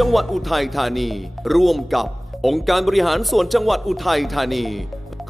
จังหวัดอุทัยธานี ร่วมกับองค์การบริหารส่วนจังหวัดอุทัยธานี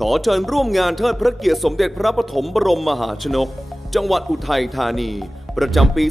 ขอเชิญร่วมงานเทิดพระเกียรติสมเด็จพระปฐมบรมมหาชนก จังหวัดอุทัยธานี ประจำปี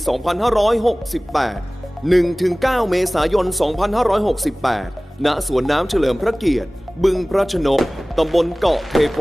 2568 1-9 เมษายน 2568 ณ สวนน้ำเฉลิมพระเกียรติ บึงพระชนก ตำบลเกาะเทโพ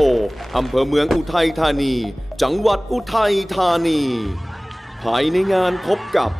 อำเภอเมืองอุทัยธานี จังหวัดอุทัยธานี ภายในงานพบกับ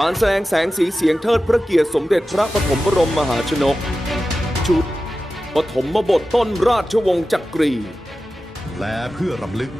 การแสดงแสงสีเสียงเทิดพระเกียรติสมเด็จพระปฐมบรมมหาชนก ชุดปฐมบทต้นราชวงศ์จักรีและเพื่อรำลึก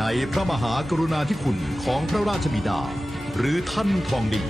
ในพระมหากรุณาธิคุณของพระราชบิดา หรือท่านทองดี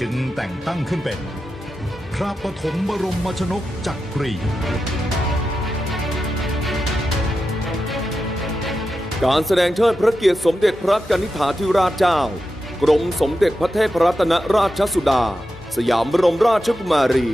จึงแต่งตั้งขึ้นเป็น พระปฐมบรมชนกจักรี การแสดงเทิดพระเกียรติสมเด็จพระกนิษฐาธิราชเจ้า กรมสมเด็จพระเทพรัตนราชสุดา สยามบรมราชกุมารี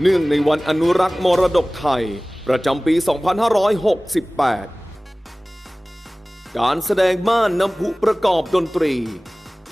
เนื่องในวันอนุรักษ์มรดกไทย ประจำปี 2568 การแสดงม่านน้ำพุประกอบดนตรี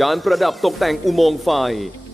การประดับตกแต่งอุโมงค์ไฟ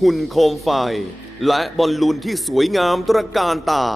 หุ่นโคมไฟ และบอลลูนที่สวยงามตระการตา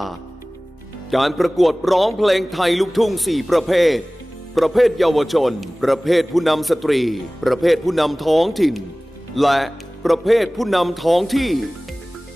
การประกวดร้องเพลงไทยลูกทุ่ง 4 ประเภทประเภทเยาวชน ประเภทผู้นำสตรี ประเภทผู้นำท้องถิ่น และประเภทผู้นำท้องที่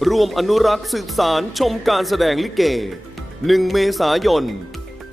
ร่วมอนุรักษ์สืบสารชมการแสดงลิเก 1 เมษายน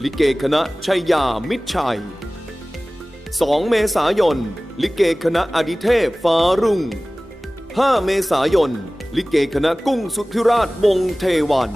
ลิเกคณะชัยยามิตรชัย 2 เมษายน ลิเกคณะอดิเทพฟ้ารุ่ง 5 เมษายน ลิเกคณะกุ้งสุทธิราชวงเทวัน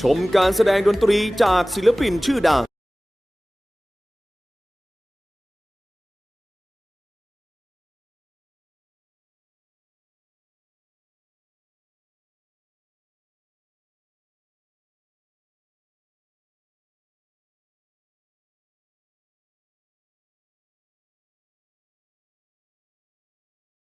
ชมการแสดงดนตรีจากศิลปินชื่อดัง